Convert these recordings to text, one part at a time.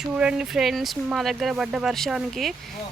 చూడండి ఫ్రెండ్స్ మా దగ్గర పడ్డ వర్షానికి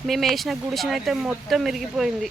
మేము వేసిన గుడిసెనైతే మొత్తం ఇరిగిపోయింది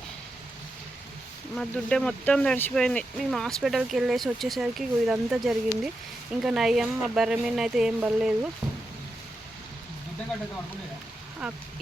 మా దుడ్డే మొత్తం తడిచిపోయింది మేము హాస్పిటల్కి వెళ్ళేసి వచ్చేసరికి ఇదంతా జరిగింది. ఇంకా నయ్యం మా బర్రె మీద అయితే ఏం పడలేదు.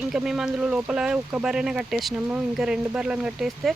ఇంకా మేము అందులో లోపల ఒక్క బర్రెనే కట్టేసినాము. ఇంకా రెండు బర్రెలను కట్టేస్తే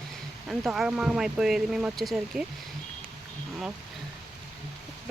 అంత ఆగమాగం అయిపోయేది మేము వచ్చేసరికి.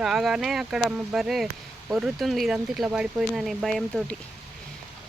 రాగానే అక్కడ మా బర్రె ఒర్రుతుంది ఇదంతా ఇట్లా పడిపోయిందని భయంతో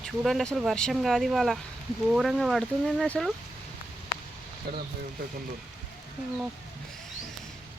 చూడండి అసలు వర్షం కాదు ఇవాళ. ఘోరంగా పడుతుంది అసలు.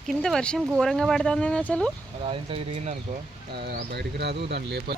కింద వర్షం ఘోరంగా పడుతుంది అసలు. బయటికి రాదు లేప.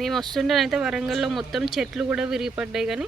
మేము వస్తుంటేనైతే వరంగల్లో మొత్తం చెట్లు కూడా విరిగిపడ్డాయి కానీ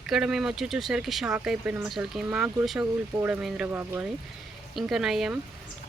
ఇక్కడ మేము వచ్చి చూసరికి షాక్ అయిపోయినాం అసలుకి. మా గుడిసె కూలిపోవడం ఏంద్ర బాబు అని. ఇంకా నయం.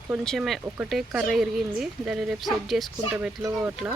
కొంచెమే ఒకటే కర్ర ఇరిగింది. దాన్ని రేపు సెట్ చేసుకుంటాం ఎట్లో అట్లా.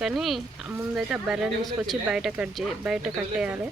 కానీ ముందైతే ఆ బర్రెని తీసుకొచ్చి బయట కట్ చే బయట కట్టేయాలి.